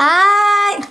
はーい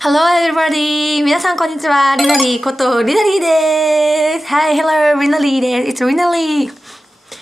Hello everybody! 皆さんこんにちは。リナリーことリナリーです。Hi, hello, リナリーです。It's リナリー。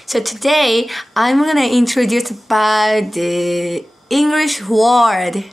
So today, I'm gonna introduce about the English word.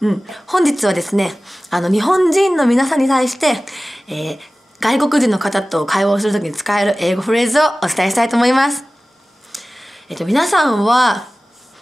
うん。本日はですね、あの、日本人の皆さんに対して、えー外国人の方と会話をするときに使える英語フレーズをお伝えしたいと思います。えっと、皆さんは、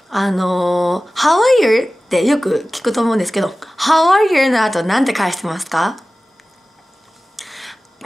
あの、How are you? ってよく聞くと思うんですけど、How are you? の後なんて返してますか？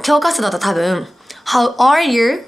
教科書だと多分、How are you?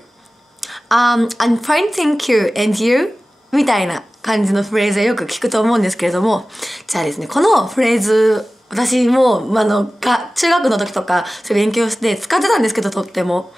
Um, I'm fine, thank you. And you? みたいな感じのフレーズをよく聞くと思うんですけれども、じゃあですね、このフレーズ、私も、まあの、が中学の時とか、それ勉強して使ってたんですけど、とっても。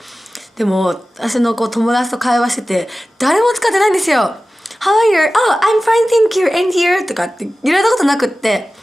でも、私のこう友達と会話してて、誰も使ってないんですよ。How are you? Oh, I'm fine, thank you. And you? とかって言われたことなくって。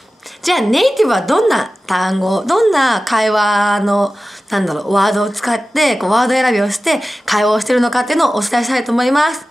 じゃあ、ネイティブはどんな単語、どんな会話の、なんだろう、ワードを使って、こうワード選びをして会話をしてるのかっていうのをお伝えしたいと思います。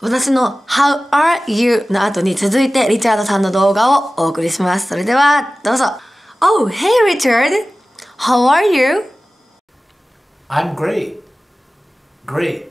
私の How are you? の後に続いてリチャードさんの動画をお送りします。それでは、どうぞ。Oh, hey Richard! How are you? I'm great. Great.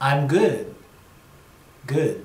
I'm good. Good.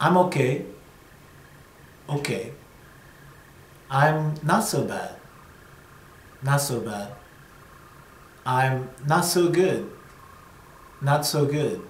I'm okay. Okay. I'm not so bad. Not so bad. I'm not so good. Not so good.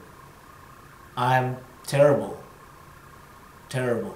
I'm terrible. Terrible.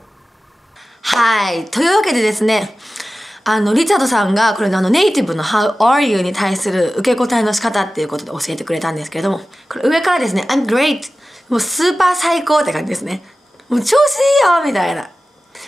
はい。というわけでですね、あの、リチャードさんが、これあの、ネイティブの How are you に対する受け答えの仕方っていうことで教えてくれたんですけれども、これ上からですね、I'm great! もうスーパー最高って感じですね。もう調子いいよみたいな。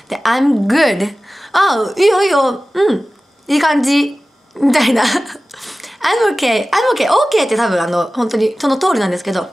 で、I'm good! ああ、いいよいいよ。うん。いい感じ。みたいな。I'm okay. I'm okay. OK って多分あの、本当にその通りなんですけど、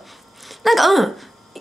なんか、うん。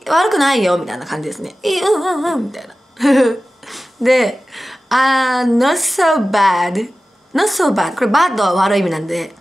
悪くないよみたいな感じですね。いい、うんうんうん。みたいな。で、あー、not so bad. not so bad. これ bad は悪い意味なんで、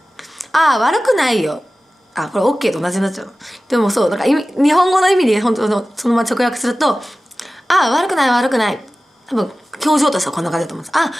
あー、悪くないよ。あ、これ OK と同じになっちゃう。でもそう、なんか意味日本語の意味で本当のそのまま直訳すると、あー、悪くない悪くない。多分、表情としてはこんな感じだと思うんです。あ、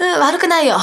うん、うん、悪くないよ。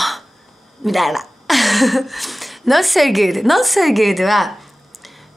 みたいな。not so good. not so good は、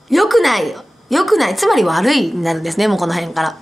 良くないよ。良くない。つまり悪いになるんですね、もうこの辺から。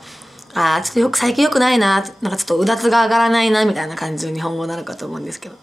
ああ、ちょっとよく最近良くないな。なんかちょっとうだつが上がらないな、みたいな感じの日本語になるかと思うんですけど。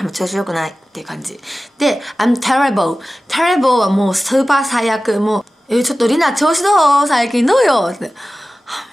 もう調子良くないっていう感じ。で、I'm terrible. terrible はもうスーパー最悪。もう、え、ちょっとリナ調子どう？最近どうよ？って。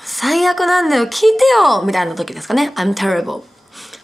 最悪なんだよ。聞いてよみたいな時ですかね。I'm terrible.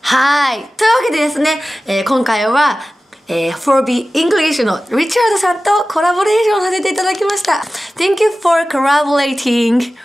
はい。というわけでですね、えー今回は、えー、4B English のリチャードさんとコラボレーションさせていただきました。Thank you for collaborating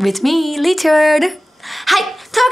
with me, Richard. はい。というわ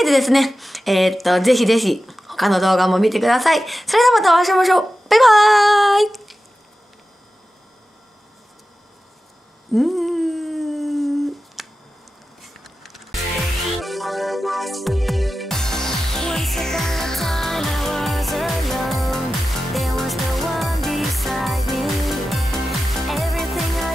けでですね、えーっと、ぜひぜひ他の動画も見てください。それではまたお会いしましょう。バイバーイうん